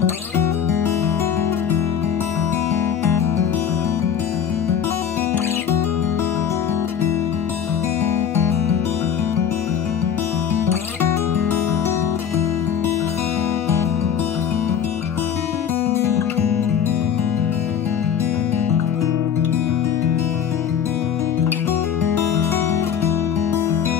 Bye.